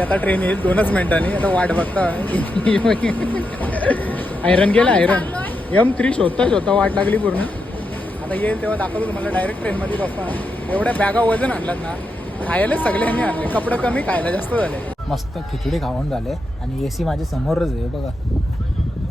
आता ट्रेन येईल दोनच मिनिटांनी. आता वाट बघता. आयरन गेला आयरन एम थ्री शोधता शोधता वाट लागली पूर्ण. आता येईल तेव्हा दाखवतो तुम्हाला डायरेक्ट ट्रेनमध्ये बसता एवढ्या बॅगा वजन आणलात ना. खायला सगळ्यांनी आणले. कपडे कमी खायला जास्त झाले. मस्त खिचडी खाऊन झाले. आणि ए सी माझ्या समोरच आहे बघा.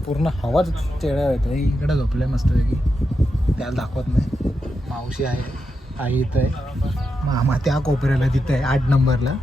पूर्ण हवाच चेहरा येतो इकडे झोपले मस्तपैकी. त्याला दाखवत नाही. मावशी आहे आई इथं आहे. मामा त्या कोपऱ्याला तिथं आहे आठ नंबरला.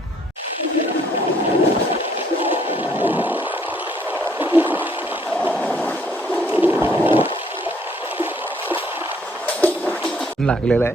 लागलेला आहे.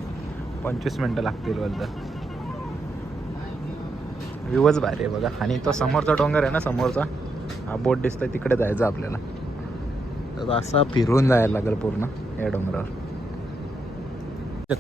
पंचवीस मिनटं लागतील बोलतं. व्ह्यूच भारी आहे बघा. आणि तो समोरचा डोंगर आहे ना समोरचा. हा बोट दिसतोय तिकडे जायचं आपल्याला. तर असा फिरून जायला लागेल पूर्ण या डोंगरावर.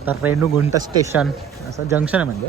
तर रेणुगुंट स्टेशन. असं जंक्शन आहे म्हणजे.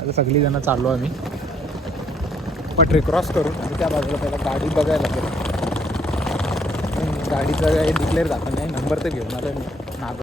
आता सगळी जण चाललो आम्ही. पटरी क्रॉस करून आणि त्या बाजूला पहिला गाडी बघायला लागेल. गाडीचा गाडीचं काही डिक्लेअर दाखवत नाही. नंबर तर घेऊन आलो मी. नाग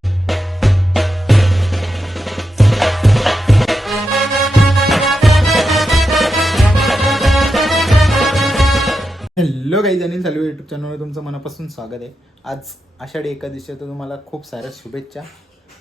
हॅलो काही जणी चालू युट्यूब चॅनलवर तुमचं मनापासून स्वागत आहे. आज आषाढी एकादशीच्या तुम्हाला खूप साऱ्या शुभेच्छा.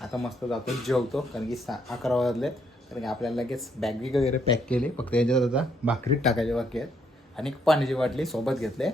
आता मस्त जातो जेवतो कारण की सा अकरा वाजले. कारण की आपल्याला लगेच बॅगी वगैरे पॅक केली. फक्त याच्यात आता भाकरीत टाकायचे बाकी आहेत. आणि पाण्याची बाटली सोबत घेतले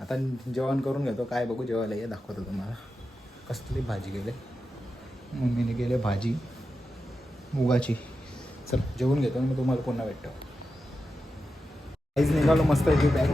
आता जेवण करून घेतो. काय बघू जेवायला हे दाखवतो तुम्हाला. कसली भाजी गेले मम्मीने केले भाजी. मुगाची. चल जेवून घेतो आणि मग तुम्हाला पुन्हा भेटतो. काहीच निघालो मस्त याची बॅग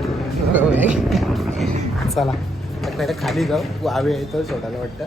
चला. आता पहिले खाली जाऊ. आवे येतं सोडायला वाटतं.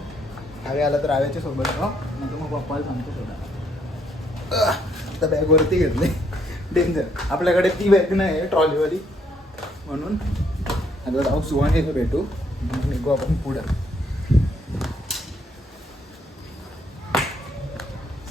आवे आला तर आव्याच्या सोबत जाऊ. नंतर मग पप्पाला सांगतो सोडा आता बॅग वरती घेतली. डेंजर आपल्याकडे ती बॅग नाही आहे ट्रॉलीवाली म्हणून आता जाऊ सुहान येतो भेटू. मग निघू आपण पुढं.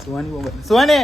सुहानी मोबाईल सुहाने!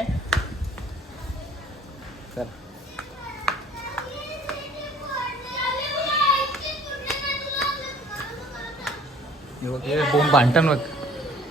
हे बोंब भांडण बघ.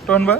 टोन बघ?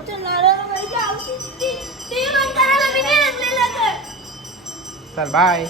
चल बाय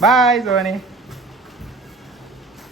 बाय सोने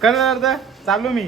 कर अर्धा. चालू मी.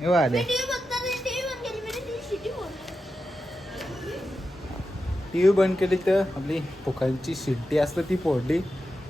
येऊ आले टी व्ही बंद केली तर आपली फुकालची शिट्टी असते ती फोडली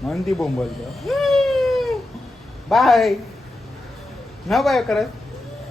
म्हणून ती बोंबलतो. बाय न बाय करत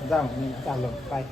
जा मी चाललो. बाय.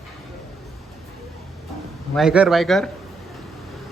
बाय कर बाय कर.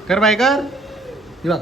कर बाय कर. बघ.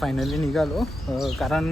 फायनली निघालो. कारण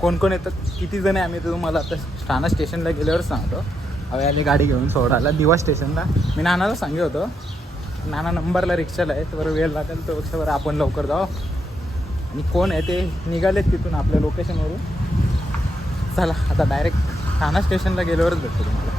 कोण कोण येतात किती जण आहे आम्ही तर तुम्हाला आता ठाणा स्टेशनला गेल्यावर सांगतो. हवे आली गाडी घेऊन सोडायला दिवा स्टेशनला. मी नानाला सांगितलं होतं. नाना नंबरला रिक्षाला आहे तर बरं वेळ लागेल तर बरं आपण लवकर जाऊ. आणि कोण आहे ते निघालेत तिथून आपल्या लोकेशनवरून चला आता डायरेक्ट ठाणा स्टेशनला गेल्यावरच भेटतो तुम्हाला.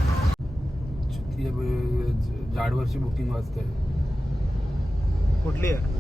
जाडवरची बुकिंग वाजते. कुठली आहे?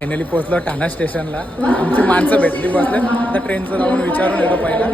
फायनली पोहोचलो ठाणा स्टेशनला. आमची माणसं भेटली बसले. आता ट्रेनचं जाऊन विचारून येतो पहिला.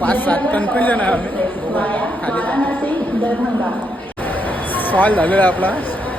पाच सात कन्फ्युजन आहे आम्ही. खाली सॉल्व झालेला आपला.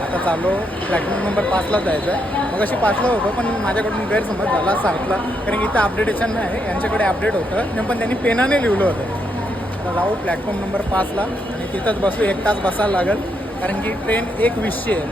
आता चाललो प्लॅटफॉर्म नंबर पाचलाच जायचं आहे मग अशी पाचला होतं पण माझ्याकडून गैरसमज झाला सातला कारण इथं अपडेटेशन नाही यांच्याकडे अपडेट होतं. पण त्यांनी पेनाने लिहिलं होतं. तर जाऊ प्लॅटफॉर्म नंबर पाचला. आणि तिथंच बसू एक तास बसायला लागेल. कारण की ट्रेन एक वीसची आहे.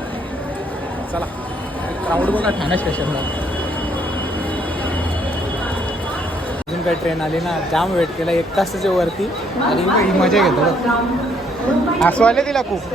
चला. क्राऊड बघा ठाणे स्टेशनला अजून काही ट्रेन आली ना जाम वेट केला एक तासाच्या वरती. आणि ही मजा घेतो बघ. हसू आले तिला खूप.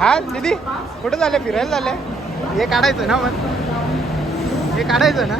हा दीदी कुठं झाले? फिरायला झाले? हे काढायचं ना मग? हे काढायचं ना?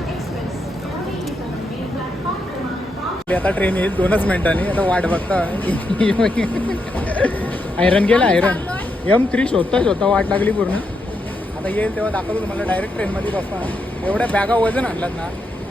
आता ट्रेन येईल दोनच मिनिटांनी. आता वाट बघता. आयरन गेला आयरन एम थ्री शोधता शोधता वाट लागली पूर्ण. आता येईल तेव्हा दाखवतो तुम्हाला डायरेक्ट ट्रेनमध्ये बसता एवढ्या बॅगा वजन आणलात ना.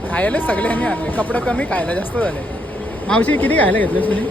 खायला सगळ्यांनी आणले. कपडे कमी खायला जास्त झाले. मावशी किती खायला घेतलं तुम्ही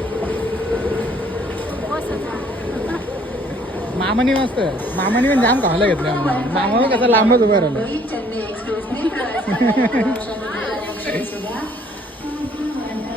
मामानी मस्त. मामानी पण जाम खायला घेतलं मामा पण कसं लांबच उभं राहिलं.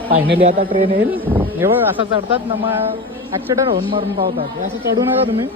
फायनली आता ट्रेन येईल. एवढं असं चढतात ना मग ॲक्सिडेंट होऊन मारून पावतात. असं चढू नका तुम्ही.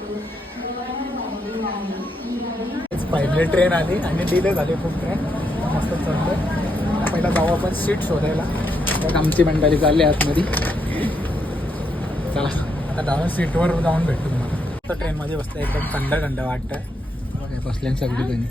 पहिली ट्रेन आली आणि डिले झाली खूप ट्रेन मस्त चढतो पहिला जाऊ आपण सीट शोधायला. एक आमची मंडळी चालली आतमध्ये. चला आता जाऊन सीटवर जाऊन भेटतो ट्रेनमध्ये बसतं एकदम थंड थंड वाटतं बघा सगळी सगळीजणी.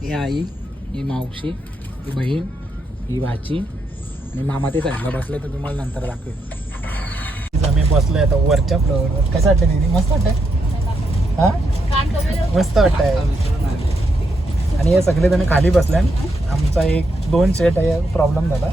ही आई ही मावशी ही बहीण ही भाची आणि मामा ते साईडला बसले तर तुम्हाला नंतर दाखवेल आम्ही बसलोय आता वरच्या फ्लोअरवर कसं वाटतं दिदी? मस्त वाटतंय? हा? मस्त वाटतंय. आणि हे सगळेजण खाली बसल्यान आमचा एक दोन सेट आहे. प्रॉब्लेम झाला.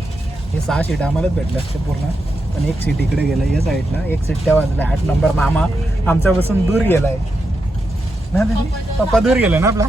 हे सहा सीट आम्हालाच भेटलं असते पूर्ण. पण एक सीट इकडे गेलं या साईडला एक सीट त्या बाजूला आठ नंबर मामा आमच्यापासून दूर गेलाय. ना दीदी? पप्पा दूर गेला ना आपला?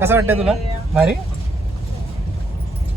कसं वाटतंय तुला? भारी?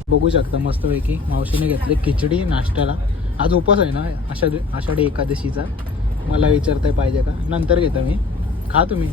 बघू शकता मस्तपैकी. मावशीने घेतली खिचडी नाश्त्याला. आज उपवास आहे ना आषाढी आषाढी एकादशीचा. मला विचारताय पाहिजे का? नंतर घेतो मी. खा तुम्ही.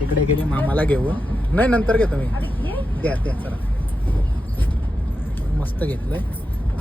तिकडे गेले मामाला घेऊन नाही नंतर घेतो मी. द्या द्या चला. मस्त घेतलंय.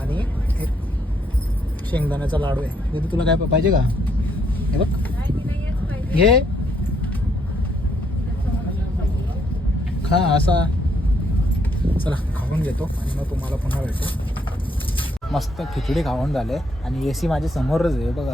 आणि एक शेंगदाण्याचा लाडू आहे. दीदी तुला काय पाहिजे का? हे बघ. घे. खा असा. चला खाऊन घेतो आणि मग तुम्हाला पुन्हा भेटतो मस्त खिचडी खाऊन झाले. आणि ए सी माझ्या समोरच आहे बघा.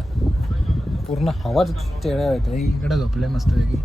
पूर्ण हवाच चेहरा येतो इकडे झोपले मस्तपैकी.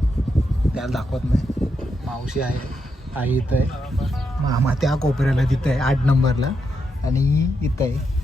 त्याला दाखवत नाही. मावशी आहे आई इथं आहे. मामा त्या कोपऱ्याला तिथं आहे आठ नंबरला. आणि इथं आहे.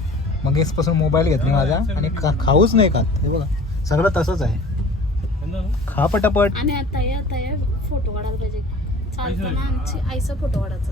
मग पासून मोबाईल घेतली माझा आणि खा खाऊच नाही खात. हे बघा सगळं तसंच आहे. खा पटापट. आणि आता या आता या फोटो काढायला पाहिजे. चालताना आमची आईचा फोटो काढायचा.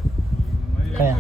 काय?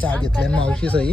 चहा घेतलाय मावशी सई.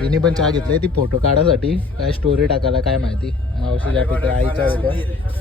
तिने पण चहा घेतलाय ती फोटो काढासाठी काय स्टोरी टाकायला काय माहिती? मावशीच्या पिते आईच्या होत्या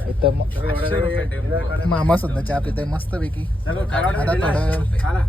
इथं मामा सुद्धा चहा पिते मस्तपैकी. आता थोडं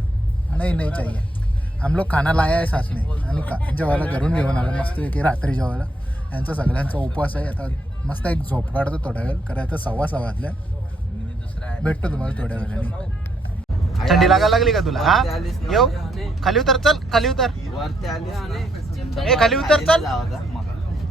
नाही नाही चाहिए हम लोग खाना लाया आहे साथ में आणि का जेवायला घरून घेऊन आलो. मस्तपैकी रात्री जेवायला. यांचा सगळ्यांचा उपवास आहे. आता मस्त एक झोप काढतो थोड्या वेळ. कारण आता सव्वा सहा वाजल्या भेटतो तुम्हाला थोड्या वेळाने. थंडी लागायला लागली का तुला? हा? येऊ. खाली उतर चल खाली उतर. ए खाली उतर चल.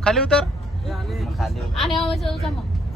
खाली उतर.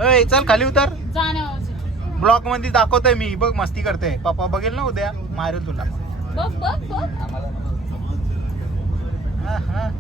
ए चल खाली उतर. ब्लॉकमध्ये दाखवतोय मी. बघ मस्ती करते पप्पा बघेल ना उद्या? मारेल तुला. बघ बघ बघ.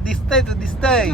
दिसतंय तर दिसतंय.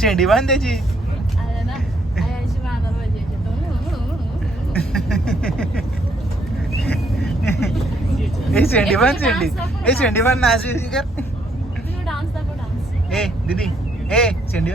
शेंडी बांध त्याची अरे ना आई आईची बांधायला पाहिजे ए शेंडी बांध शेंडी ए शेंडी बांध नाच कर डान्स दाखव डान्स ए दीदी. ए शेंडी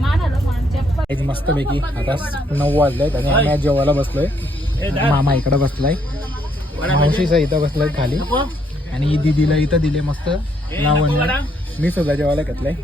मान आलं मान. चप्पल. मस्त पैकी आता नऊ वाजलेत आणि आम्ही आज जेवायला बसलोय. मामा इकडे बसलाय. मावशीचा इथं बसलाय खाली. आणि दीदीला इथं दिले मस्त लावण्य मी सुद्धा जेवायला घेतलंय.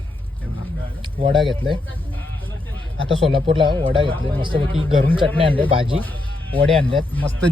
वडा घेतलाय. आता सोलापूरला वडा घेतलाय. मस्तपैकी घरून चटणी आणले भाजी वडे आणल्यात. मस्त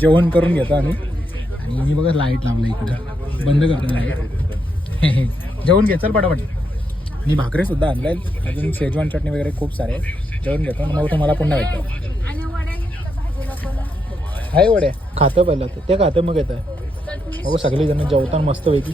जेवण करून घेतो आम्ही. आणि मी बघा लाइट लावलं इकडं. बंद करतो लाइट जेवण घे चल पटापट. मी भाकरी सुद्धा आणलाय. अजून शेजवान चटणी वगैरे खूप सारे. जेवण घेतो. मग तुम्हाला पुन्हा भेटतो. घेतलं आहे वड्या खातं पहिलं ते. ते खातं मग येतं बघू सगळी जण जेवताना मस्त पैकी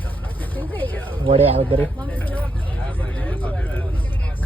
वड्या वगैरे.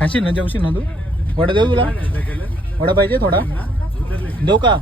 खाशील ना जेवशील ना तू? वडा देऊ तुला? वडा पाहिजे थोडा? देऊ का?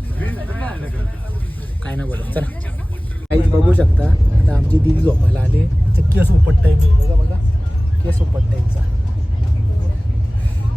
काय ना बोला चला. काहीच बघू शकता आता आमची दिदी झोपायला आली. तर केस उपटताय मी बघा बघा. केस उपटतायचा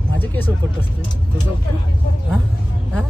माझे केस उपटत असतो त्याचं हां? हां?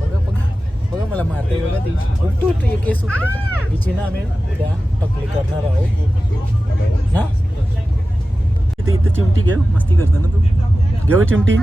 बघा बघा. बघा मला मारते बघा ती. उपटू उपटू केस उपटू. हिची ना आम्ही उद्या टकली करणार आहोत. ना? इथे इथं चिमटी घेऊ मस्ती करता ना तू. घेऊ चिमटी?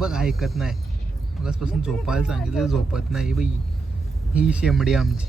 बघ ऐकत नाही. मगासपासून झोपायला सांगितलं झोपत नाही बाई. ही शेमडी आमची.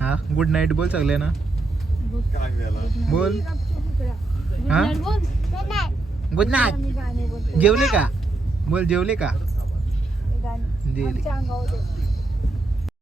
हा. गुड नाईट बोल सगळे ना? बोल. हा? गुड नाईट जेवले का? बोल जेवले का? जेवले.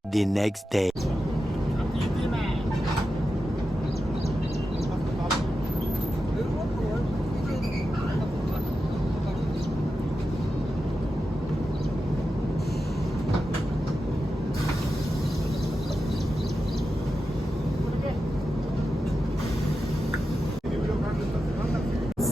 the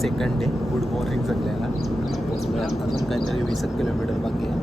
second day good morning सगळ्याला पोचलो अजून काहीतरी वीस एक किलोमीटर बाकी आहे.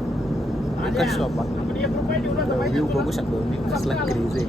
एकच स्टॉप बाकी व्ह्यू बघू शकतो तुम्ही. कसला क्रेज आहे.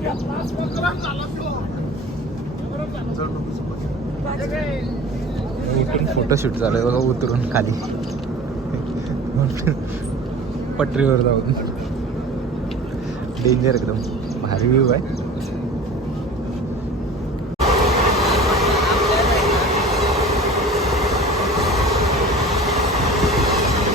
उतरून फोटोशूट झालं आहे बघा उतरून खाली. पटरीवर जाऊन. डेंजर एकदम. भारी व्ह्यू आहे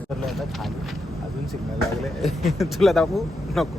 उतरलो आता खाली अजून सिग्नल लागले तुला दाखवू? नको.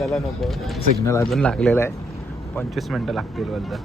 याला नको. सिग्नल अजून लागलेला आहे. पंचवीस मिनटं लागतील बोलतं.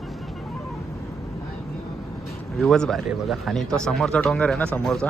व्ह्यूच भारी आहे बघा. आणि तो समोरचा डोंगर आहे ना समोरचा?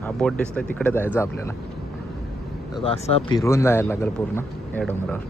हा बोट दिसतोय तिकडे जायचं आपल्याला. तर असा फिरून जायला लागेल पूर्ण या डोंगरावर.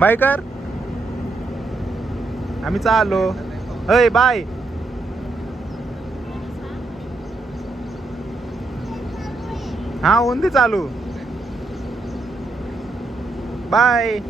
बाय कर आम्ही चाललो. हय बाय! हा ओंदी चालू. बाय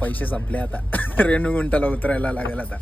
पैसे संपले आता. रेणुगुंटाला उतरायला लागेल आता.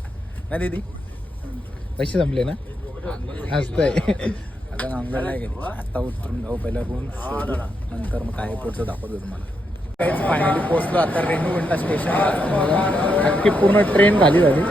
ना दीदी? पैसे संपले ना? असतंय आता अंगण नाही गेली आता उतरून जाऊ पहिला रूम नंतर मग काय पुढचं दाखवतो तुम्हाला. फायनली पोहोचलो आता रेणुगुंटा स्टेशन अख्खी पूर्ण ट्रेन झाली झाली.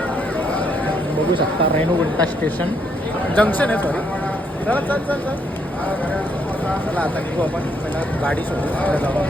बघू शकता रेणुगुंटा स्टेशन जंक्शन आहे सॉरी चला चल चल चल. चला आता निघू आपण. पहिला गाडी शोधू जाऊ.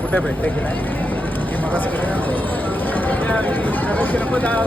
कुठे भेटते की नाही? की मग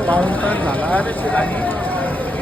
पाऊन झाला. अरे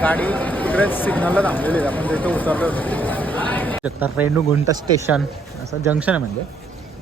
गाडी तिकडे सिग्नलला थांबलेली आहे. आपण तिथे उतरलो होतो. रेणुगुंट स्टेशन. असं जंक्शन आहे म्हणजे.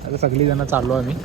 आता सगळी जण चाललो आम्ही.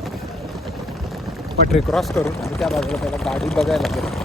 पटरी क्रॉस करून आणि त्या बाजूला त्याला गाडी बघायला लागेल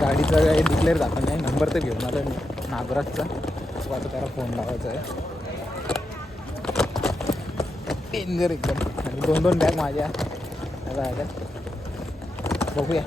गाडीचं डिक्लेअर झाला. नंबर तर घेऊन आलो मी. नागराजचा. सो आता त्याला फोन लावायचा आहे डेंजर एकदम. आणि दोन दोन बॅग माझ्या आता बघूया.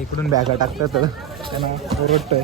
इकडून बॅगा टाकतात तर त्यांना ओरडतोय.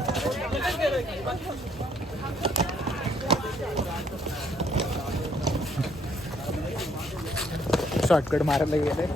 शॉर्टकट मारायला गेले.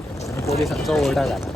पोलिसांचा ओरडा झाला.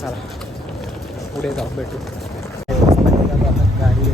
चला. पुढे जाऊ भेटू. गाडी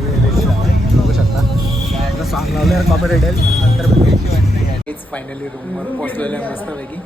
बघू शकता सॉंग लावलं बाबा रेडेल नंतर हेच फायनली रूमवर पोचलेलं आहे मस्तपैकी.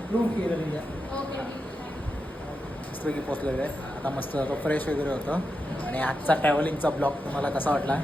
मस्तपैकी पोचलेलं आहे. आता मस्त फ्रेश वगैरे होतं. आणि आजचा ट्रॅव्हलिंगचा ब्लॉग तुम्हाला कसा वाटला?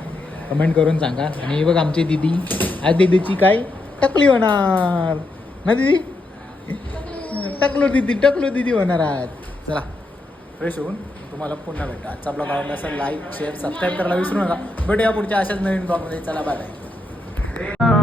कमेंट करून सांगा. आणि बघ आमची दिदी. आज दिदीची काय? टकली होणार. ना दिदी? टकलो दिदी टकलो दिदी होणार आज. चला फ्रेश होऊन तुम्हाला पुन्हा भेटतो आजचा ब्लॉग आवडला असेल लाईक शेअर सबस्क्राईब करायला विसरू नका. भेटूया पुढच्या अशाच नवीन ब्लॉगमध्ये चला बाय बाय